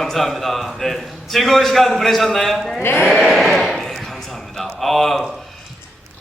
감사합니다. 네. 즐거운 시간 보내셨나요? 네. 네, 감사합니다. 아,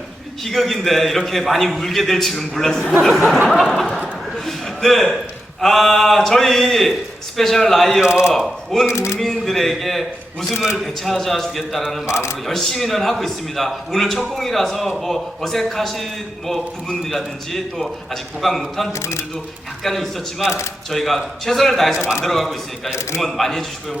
희극인데 이렇게 많이 울게 될 줄은 몰랐습니다. 네, 아, 저희 스페셜 라이어 온 국민 들에게 웃음을 되찾아 주겠다라는 마음으로 열심히는 하고 있습니다. 오늘 첫 공이라서 뭐 어색하신 뭐 부분이라든지 또 아직 보강 못한 부분들도 약간은 있었지만 저희가 최선을 다해서 만들어가고 있으니까 응원 많이 해주시고요.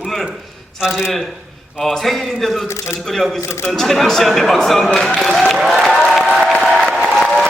오늘 사실 어, 생일인데도 저짓거리 하고 있었던 찬영 씨한테 박수 한번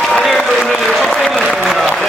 찬영이도 오늘 첫 생일입니다. 네.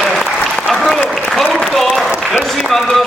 앞으로 더욱더 열심히 만들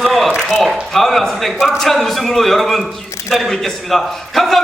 더 다음에 왔을 때 꽉 찬 웃음으로 여러분 기, 기다리고 있겠습니다. 감사합니다.